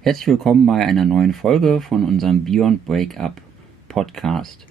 Herzlich willkommen bei einer neuen Folge von unserem Beyond Breakup Podcast.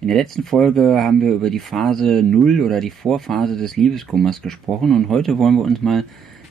In der letzten Folge haben wir über die Phase 0 oder die Vorphase des Liebeskummers gesprochen und heute wollen wir uns mal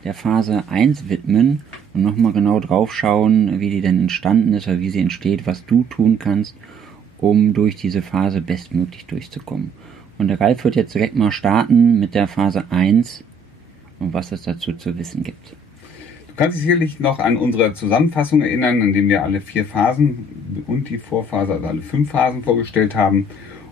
der Phase 1 widmen und nochmal genau drauf schauen, wie die denn entstanden ist oder wie sie entsteht, was du tun kannst, um durch diese Phase bestmöglich durchzukommen. Und der Ralf wird jetzt direkt mal starten mit der Phase 1 und was es dazu zu wissen gibt kannst dich sicherlich noch an unsere Zusammenfassung erinnern, in dem wir alle vier Phasen und die Vorphase, also alle fünf Phasen vorgestellt haben.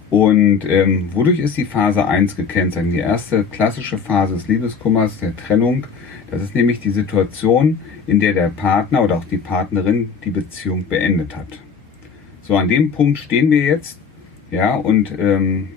Und ähm, wodurch ist die Phase 1 gekennzeichnet? Die erste klassische Phase des Liebeskummers, der Trennung. Das ist nämlich die Situation, in der der Partner oder auch die Partnerin die Beziehung beendet hat. So, an dem Punkt stehen wir jetzt. Ja, und ähm,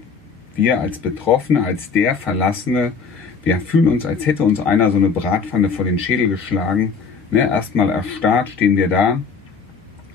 wir als Betroffene, als der Verlassene, wir fühlen uns, als hätte uns einer so eine Bratpfanne vor den Schädel geschlagen. Ne, erstmal erstarrt stehen wir da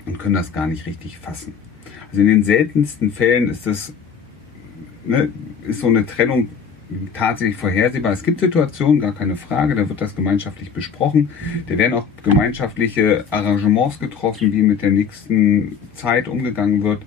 und können das gar nicht richtig fassen. Also in den seltensten Fällen ist das, ne, ist so eine Trennung tatsächlich vorhersehbar. Es gibt Situationen, gar keine Frage, da wird das gemeinschaftlich besprochen. Da werden auch gemeinschaftliche Arrangements getroffen, wie mit der nächsten Zeit umgegangen wird.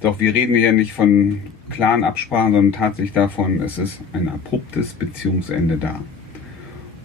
Doch wir reden hier nicht von klaren Absprachen, sondern tatsächlich davon, es ist ein abruptes Beziehungsende da.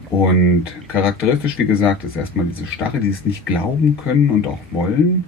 Und charakteristisch, wie gesagt, ist erstmal diese Starre, dieses nicht glauben können und auch wollen.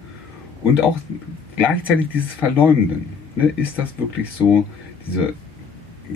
Und auch gleichzeitig dieses Verleumden. Ne? Ist das wirklich so? Diese,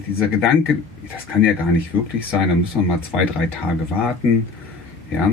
dieser Gedanke, das kann ja gar nicht wirklich sein, da müssen wir mal zwei, drei Tage warten, ja,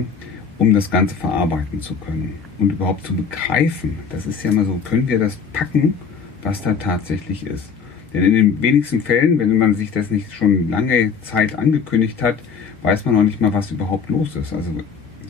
um das Ganze verarbeiten zu können und überhaupt zu begreifen. Das ist ja immer so, können wir das packen? Was da tatsächlich ist. Denn in den wenigsten Fällen, wenn man sich das nicht schon lange Zeit angekündigt hat, weiß man noch nicht mal, was überhaupt los ist. Also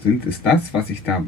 sind ist das, was ich da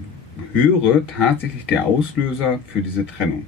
höre, tatsächlich der Auslöser für diese Trennung.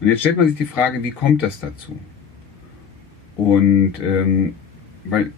Und jetzt stellt man sich die Frage, wie kommt das dazu? Und ähm, weil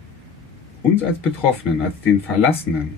uns als Betroffenen, als den Verlassenen,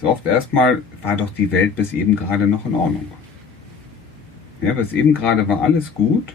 so oft erstmal war doch die Welt bis eben gerade noch in Ordnung. Ja, bis eben gerade war alles gut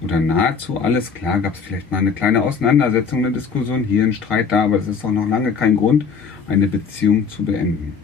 oder nahezu alles. Klar gab es vielleicht mal eine kleine Auseinandersetzung, eine Diskussion, hier ein Streit da, aber das ist doch noch lange kein Grund, eine Beziehung zu beenden.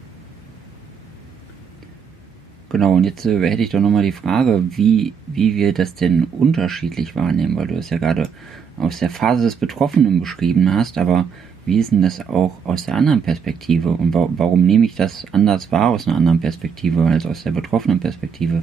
Genau, und jetzt äh, hätte ich doch nochmal die Frage, wie, wie wir das denn unterschiedlich wahrnehmen, weil du es ja gerade aus der Phase des Betroffenen beschrieben hast, aber wie ist denn das auch aus der anderen Perspektive und wa warum nehme ich das anders wahr aus einer anderen Perspektive als aus der betroffenen Perspektive?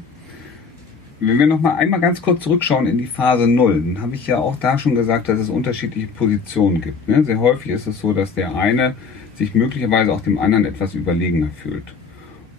Wenn wir noch mal einmal ganz kurz zurückschauen in die Phase 0, dann habe ich ja auch da schon gesagt, dass es unterschiedliche Positionen gibt. Ne? Sehr häufig ist es so, dass der eine sich möglicherweise auch dem anderen etwas überlegener fühlt.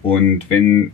Und wenn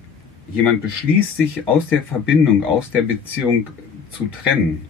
jemand beschließt, sich aus der Verbindung, aus der Beziehung zu trennen,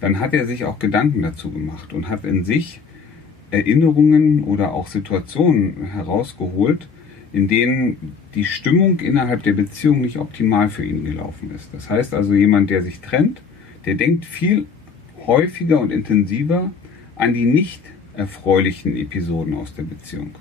dann hat er sich auch Gedanken dazu gemacht und hat in sich Erinnerungen oder auch Situationen herausgeholt, in denen die Stimmung innerhalb der Beziehung nicht optimal für ihn gelaufen ist. Das heißt also, jemand, der sich trennt, der denkt viel häufiger und intensiver an die nicht erfreulichen Episoden aus der Beziehung.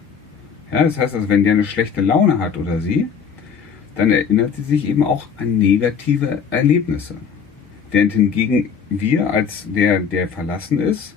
Ja, das heißt also, wenn der eine schlechte Laune hat oder sie, dann erinnert sie sich eben auch an negative Erlebnisse. Während hingegen wir als der, der verlassen ist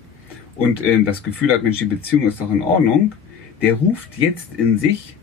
und äh, das Gefühl hat, Mensch, die Beziehung ist doch in Ordnung, der ruft jetzt in sich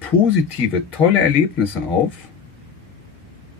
positive, tolle Erlebnisse auf,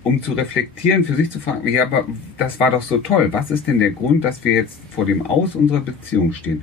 um zu reflektieren, für sich zu fragen, ja, aber das war doch so toll. Was ist denn der Grund, dass wir jetzt vor dem Aus unserer Beziehung stehen?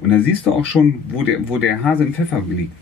Und da siehst du auch schon, wo der, wo der Hase im Pfeffer liegt.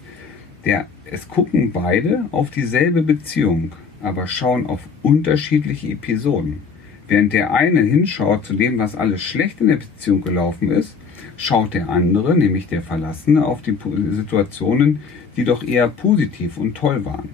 Der, es gucken beide auf dieselbe Beziehung, aber schauen auf unterschiedliche Episoden. Während der eine hinschaut zu dem, was alles schlecht in der Beziehung gelaufen ist, schaut der andere, nämlich der Verlassene, auf die Situationen, die doch eher positiv und toll waren.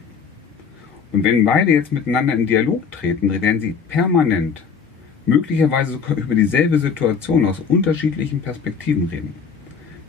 Und wenn beide jetzt miteinander in Dialog treten, werden sie permanent, möglicherweise sogar über dieselbe Situation aus unterschiedlichen Perspektiven reden.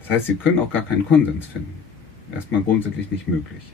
Das heißt, sie können auch gar keinen Konsens finden. Erstmal grundsätzlich nicht möglich.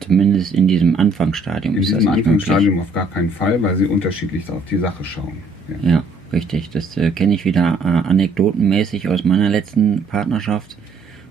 Zumindest in diesem Anfangsstadium in ist das nicht Anfangsstadium möglich. auf gar keinen Fall, weil sie unterschiedlich auf die Sache schauen. Ja, ja richtig. Das äh, kenne ich wieder äh, anekdotenmäßig aus meiner letzten Partnerschaft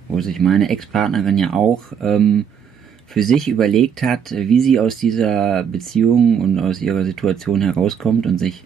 wo sich meine Ex-Partnerin ja auch ähm, für sich überlegt hat, wie sie aus dieser Beziehung und aus ihrer Situation herauskommt und sich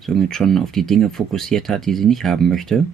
somit schon auf die Dinge fokussiert hat, die sie nicht haben möchte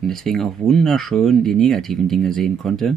und deswegen auch wunderschön die negativen Dinge sehen konnte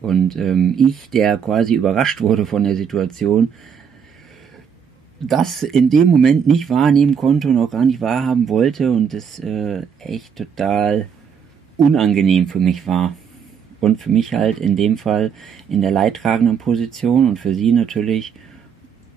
Und ähm, ich, der quasi überrascht wurde von der Situation, das in dem Moment nicht wahrnehmen konnte und auch gar nicht wahrhaben wollte und es äh, echt total unangenehm für mich war. Und für mich halt in dem Fall in der leidtragenden Position und für sie natürlich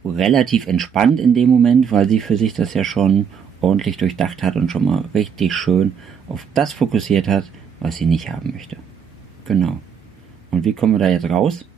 relativ entspannt in dem Moment, weil sie für sich das ja schon ordentlich durchdacht hat und schon mal richtig schön auf das fokussiert hat, was sie nicht haben möchte. Genau. Und wie kommen wir da jetzt raus?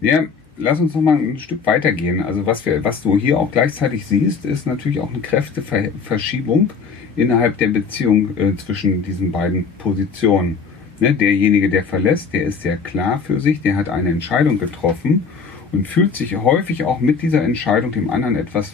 Ja, lass uns noch mal ein Stück weitergehen. Also was wir, was du hier auch gleichzeitig siehst, ist natürlich auch eine Kräfteverschiebung innerhalb der Beziehung äh, zwischen diesen beiden Positionen. Ne, derjenige, der verlässt, der ist sehr klar für sich, der hat eine Entscheidung getroffen und fühlt sich häufig auch mit dieser Entscheidung dem anderen etwas,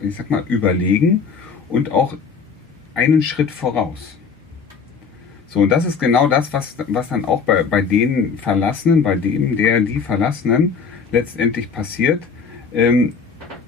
ich sag mal, überlegen und auch einen Schritt voraus. So, und das ist genau das, was, was dann auch bei, bei den Verlassenen, bei dem, der, die Verlassenen letztendlich passiert. Ähm,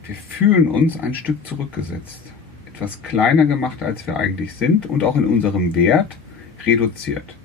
wir fühlen uns ein Stück zurückgesetzt, etwas kleiner gemacht, als wir eigentlich sind und auch in unserem Wert reduziert.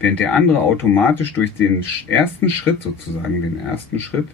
Während der andere automatisch durch den ersten Schritt sozusagen, den ersten Schritt,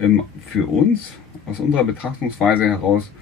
ähm, für uns aus unserer Betrachtungsweise heraus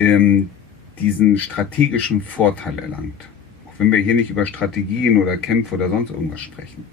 ähm, diesen strategischen Vorteil erlangt. Auch wenn wir hier nicht über Strategien oder Kämpfe oder sonst irgendwas sprechen.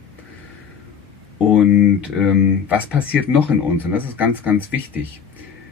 Und ähm, was passiert noch in uns? Und das ist ganz, ganz wichtig.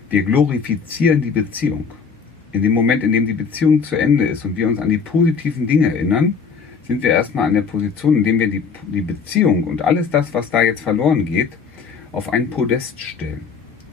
Wir glorifizieren die Beziehung. In dem Moment, in dem die Beziehung zu Ende ist und wir uns an die positiven Dinge erinnern, sind wir erstmal an der Position, in der wir die, die Beziehung und alles das, was da jetzt verloren geht, auf ein Podest stellen.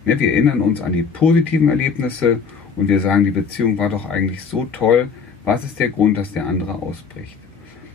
Ja, wir erinnern uns an die positiven Erlebnisse und wir sagen, die Beziehung war doch eigentlich so toll. Was ist der Grund, dass der andere ausbricht?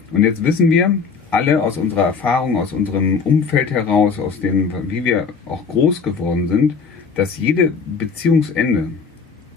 Und jetzt wissen wir alle aus unserer Erfahrung, aus unserem Umfeld heraus, aus dem, wie wir auch groß geworden sind, dass jede Beziehungsende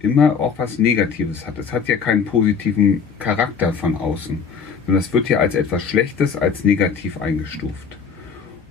immer auch was Negatives hat. Es hat ja keinen positiven Charakter von außen, sondern es wird ja als etwas Schlechtes, als negativ eingestuft.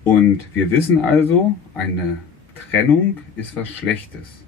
Und wir wissen also, eine Trennung ist was Schlechtes.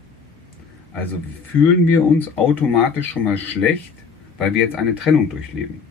Also fühlen wir uns automatisch schon mal schlecht, weil wir jetzt eine Trennung durchleben.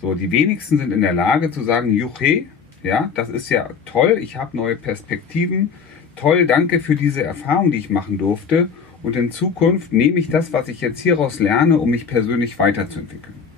So, die wenigsten sind in der Lage zu sagen, Juche, ja, das ist ja toll, ich habe neue Perspektiven, toll, danke für diese Erfahrung, die ich machen durfte und in Zukunft nehme ich das, was ich jetzt hieraus lerne, um mich persönlich weiterzuentwickeln.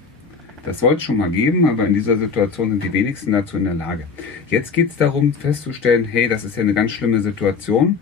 Das soll es schon mal geben, aber in dieser Situation sind die wenigsten dazu in der Lage. Jetzt geht es darum festzustellen, hey, das ist ja eine ganz schlimme Situation.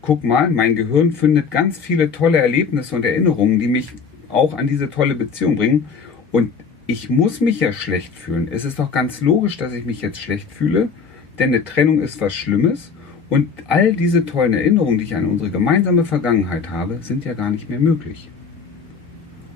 Guck mal, mein Gehirn findet ganz viele tolle Erlebnisse und Erinnerungen, die mich auch an diese tolle Beziehung bringen. Und ich muss mich ja schlecht fühlen. Es ist doch ganz logisch, dass ich mich jetzt schlecht fühle, denn eine Trennung ist was Schlimmes. Und all diese tollen Erinnerungen, die ich an unsere gemeinsame Vergangenheit habe, sind ja gar nicht mehr möglich.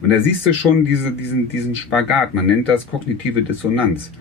Und da siehst du schon diese, diesen, diesen Spagat. Man nennt das kognitive Dissonanz.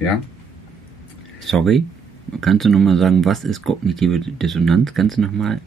Ja? Sorry, kannst du nochmal sagen, was ist kognitive Dissonanz? Kannst du nochmal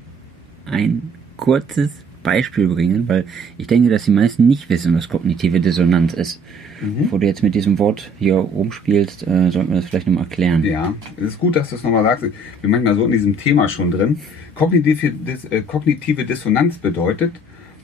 ein kurzes Beispiel bringen? Weil ich denke, dass die meisten nicht wissen, was kognitive Dissonanz ist. Mhm. Bevor du jetzt mit diesem Wort hier rumspielst, äh, sollten wir das vielleicht nochmal erklären. Ja, es ist gut, dass du es nochmal sagst. Ich bin manchmal so in diesem Thema schon drin. Kognitive, äh, kognitive Dissonanz bedeutet,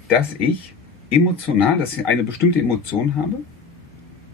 dass ich emotional, dass ich eine bestimmte Emotion habe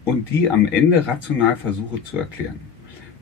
und die am Ende rational versuche zu erklären.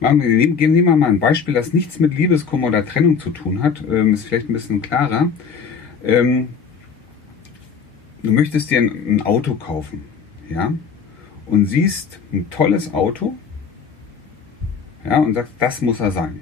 Nehmen, wir mal ein Beispiel, das nichts mit Liebeskummer oder Trennung zu tun hat. Ähm, ist vielleicht ein bisschen klarer. Ähm, du möchtest dir ein, ein Auto kaufen, ja, und siehst ein tolles Auto, ja, und sagst, das muss er sein.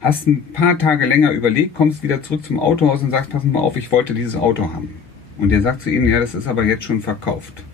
Hast ein paar Tage länger überlegt, kommst wieder zurück zum Autohaus und sagst, pass mal auf, ich wollte dieses Auto haben. Und der sagt zu ihnen, ja, das ist aber jetzt schon verkauft.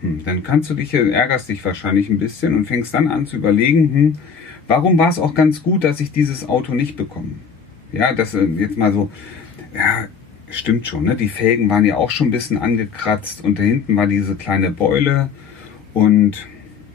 Hm, dann kannst du dich, ärgerst dich wahrscheinlich ein bisschen und fängst dann an zu überlegen, hm, warum war es auch ganz gut, dass ich dieses Auto nicht bekomme? Ja, das äh, jetzt mal so, ja, stimmt schon, ne? Die Felgen waren ja auch schon ein bisschen angekratzt und da hinten war diese kleine Beule und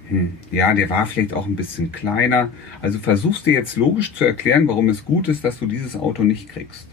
hm, ja, der war vielleicht auch ein bisschen kleiner. Also versuchst du jetzt logisch zu erklären, warum es gut ist, dass du dieses Auto nicht kriegst.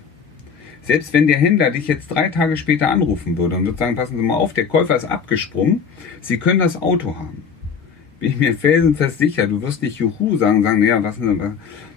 Selbst wenn der Händler dich jetzt drei Tage später anrufen würde und würde sagen, passen Sie mal auf, der Käufer ist abgesprungen, Sie können das Auto haben. Bin ich mir felsenfest sicher, du wirst nicht Juhu sagen, sagen, naja, was,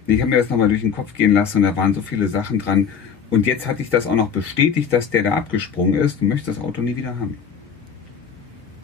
ich habe mir das nochmal durch den Kopf gehen lassen und da waren so viele Sachen dran. Und jetzt hatte ich das auch noch bestätigt, dass der da abgesprungen ist. Du möchtest das Auto nie wieder haben.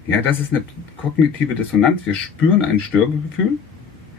Ja, das ist eine kognitive Dissonanz. Wir spüren ein Störgefühl.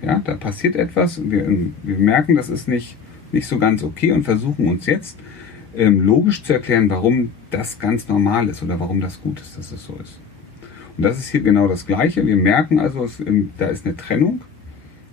Ja, da passiert etwas. Wir, wir merken, das ist nicht, nicht so ganz okay und versuchen uns jetzt ähm, logisch zu erklären, warum das ganz normal ist oder warum das gut ist, dass es so ist. Und das ist hier genau das Gleiche. Wir merken also, es, ähm, da ist eine Trennung.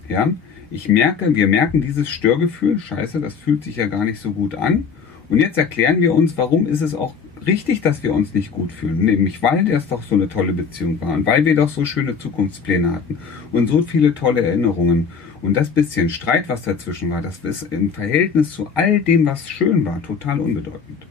Ja, ich merke, wir merken dieses Störgefühl. Scheiße, das fühlt sich ja gar nicht so gut an. Und jetzt erklären wir uns, warum ist es auch richtig, dass wir uns nicht gut fühlen. Nämlich, weil das doch so eine tolle Beziehung war und weil wir doch so schöne Zukunftspläne hatten und so viele tolle Erinnerungen. Und das bisschen Streit, was dazwischen war, das ist im Verhältnis zu all dem, was schön war, total unbedeutend.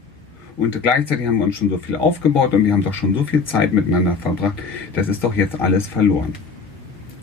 Und gleichzeitig haben wir uns schon so viel aufgebaut und wir haben doch schon so viel Zeit miteinander verbracht. Das ist doch jetzt alles verloren.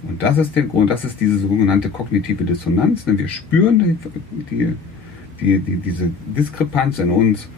Und das ist der Grund, das ist diese sogenannte kognitive Dissonanz. Denn wir spüren die, die, die, diese Diskrepanz in uns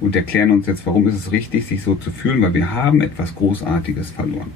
und erklären uns jetzt, warum ist es richtig, sich so zu fühlen, weil wir haben etwas Großartiges verloren.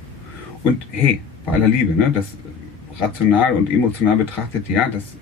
Und hey, bei aller Liebe, ne, das rational und emotional betrachtet, ja, das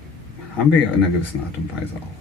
haben wir ja in einer gewissen Art und Weise auch.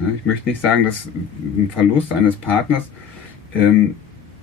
Ne, ich möchte nicht sagen, dass ein Verlust eines Partners ähm,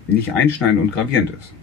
nicht einschneidend und gravierend ist.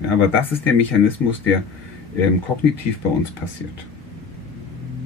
Ja, aber das ist der Mechanismus, der ähm, kognitiv bei uns passiert.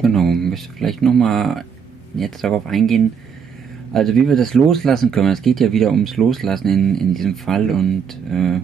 Genau, möchte vielleicht nochmal jetzt darauf eingehen, also wie wir das loslassen können. Es geht ja wieder ums Loslassen in, in diesem Fall und äh,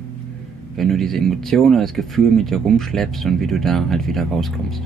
wenn du diese Emotion oder das Gefühl mit dir rumschleppst und wie du da halt wieder rauskommst.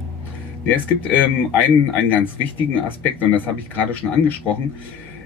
Ja, es gibt ähm, einen, einen ganz wichtigen Aspekt und das habe ich gerade schon angesprochen.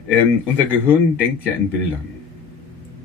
Ähm, unser Gehirn denkt ja in Bildern.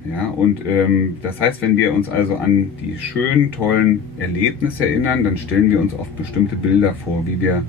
Ja, und ähm, das heißt, wenn wir uns also an die schönen, tollen Erlebnisse erinnern, dann stellen wir uns oft bestimmte Bilder vor, wie wir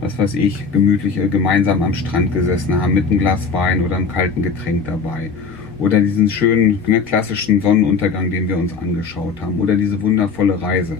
was weiß ich, gemütlich äh, gemeinsam am Strand gesessen haben mit einem Glas Wein oder einem kalten Getränk dabei. Oder diesen schönen, ne, klassischen Sonnenuntergang, den wir uns angeschaut haben. Oder diese wundervolle Reise.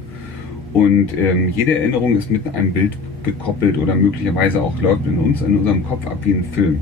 Und ähm, jede Erinnerung ist mit einem Bild gekoppelt oder möglicherweise auch läuft in uns, in unserem Kopf ab wie ein Film.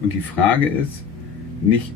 Und die Frage ist nicht,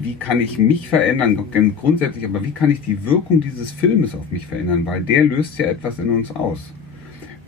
wie kann ich mich verändern, grundsätzlich, aber wie kann ich die Wirkung dieses Filmes auf mich verändern, weil der löst ja etwas in uns aus.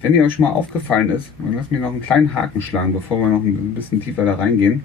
Wenn ihr euch mal aufgefallen ist, lasst mich noch einen kleinen Haken schlagen, bevor wir noch ein bisschen tiefer da reingehen,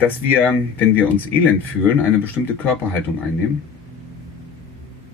dass wir, wenn wir uns elend fühlen, eine bestimmte Körperhaltung einnehmen.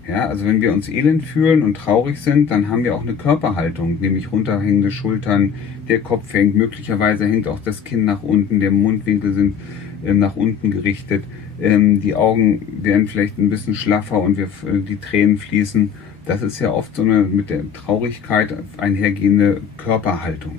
Ja, also wenn wir uns elend fühlen und traurig sind, dann haben wir auch eine Körperhaltung, nämlich runterhängende Schultern, der Kopf hängt, möglicherweise hängt auch das Kinn nach unten, der Mundwinkel sind äh, nach unten gerichtet, ähm, die Augen werden vielleicht ein bisschen schlaffer und wir, äh, die Tränen fließen das ist ja oft so eine mit der Traurigkeit einhergehende Körperhaltung.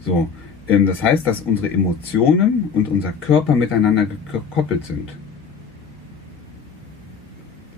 So, ähm, das heißt, dass unsere Emotionen und unser Körper miteinander gekoppelt sind.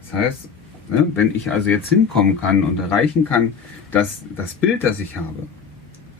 Das heißt, ne, wenn ich also jetzt hinkommen kann und erreichen kann, dass das Bild, das ich habe,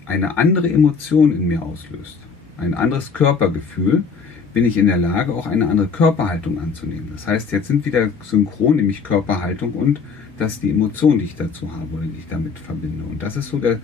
eine andere Emotion in mir auslöst, ein anderes Körpergefühl, bin ich in der Lage, auch eine andere Körperhaltung anzunehmen. Das heißt, jetzt sind wieder synchron, nämlich Körperhaltung und das die Emotion, die ich dazu habe oder die ich damit verbinde. Und das ist so der,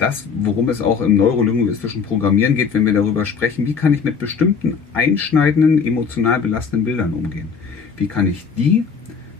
das, worum es auch im neurolinguistischen Programmieren geht, wenn wir darüber sprechen, wie kann ich mit bestimmten einschneidenden, emotional belastenden Bildern umgehen. Wie kann ich die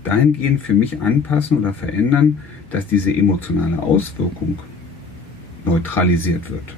dahingehend für mich anpassen oder verändern, dass diese emotionale Auswirkung neutralisiert wird.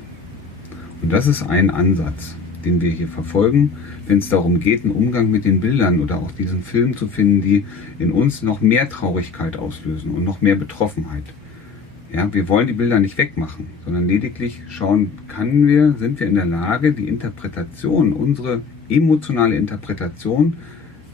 Und das ist ein Ansatz den wir hier verfolgen, wenn es darum geht, einen Umgang mit den Bildern oder auch diesen Film zu finden, die in uns noch mehr Traurigkeit auslösen und noch mehr Betroffenheit. Ja, wir wollen die Bilder nicht wegmachen, sondern lediglich schauen, können wir, sind wir in der Lage, die Interpretation, unsere emotionale Interpretation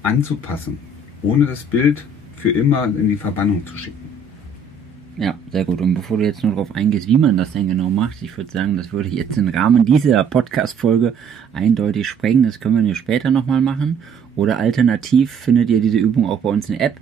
anzupassen, ohne das Bild für immer in die Verbannung zu schicken. Ja, sehr gut. Und bevor du jetzt nur darauf eingehst, wie man das denn genau macht, ich würde sagen, das würde jetzt im Rahmen dieser Podcast-Folge eindeutig sprengen. Das können wir später nochmal machen. Oder alternativ findet ihr diese Übung auch bei uns in der App.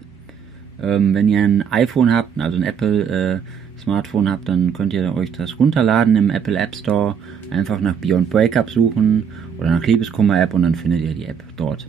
Ähm, wenn ihr ein iPhone habt, also ein Apple äh, Smartphone habt, dann könnt ihr euch das runterladen im Apple App Store. Einfach nach Beyond Breakup suchen oder nach Liebeskummer App und dann findet ihr die App dort.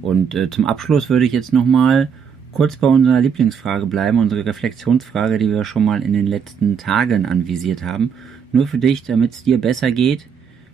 Und äh, zum Abschluss würde ich jetzt nochmal kurz bei unserer Lieblingsfrage bleiben, unsere Reflexionsfrage, die wir schon mal in den letzten Tagen anvisiert haben. Nur für dich, damit es dir besser geht,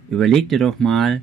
überleg dir doch mal,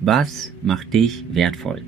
was macht dich wertvoll?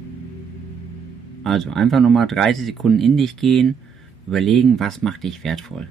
Also einfach nochmal 30 Sekunden in dich gehen, überlegen, was macht dich wertvoll.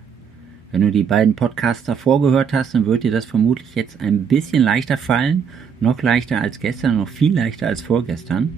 Wenn du die beiden Podcasts davor gehört hast, dann wird dir das vermutlich jetzt ein bisschen leichter fallen. Noch leichter als gestern, noch viel leichter als vorgestern.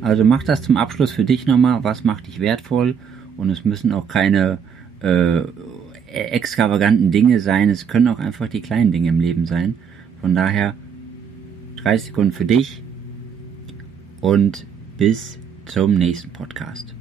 Also mach das zum Abschluss für dich nochmal. Was macht dich wertvoll? Und es müssen auch keine äh, extravaganten Dinge sein. Es können auch einfach die kleinen Dinge im Leben sein. Von daher 30 Sekunden für dich und bis zum nächsten Podcast.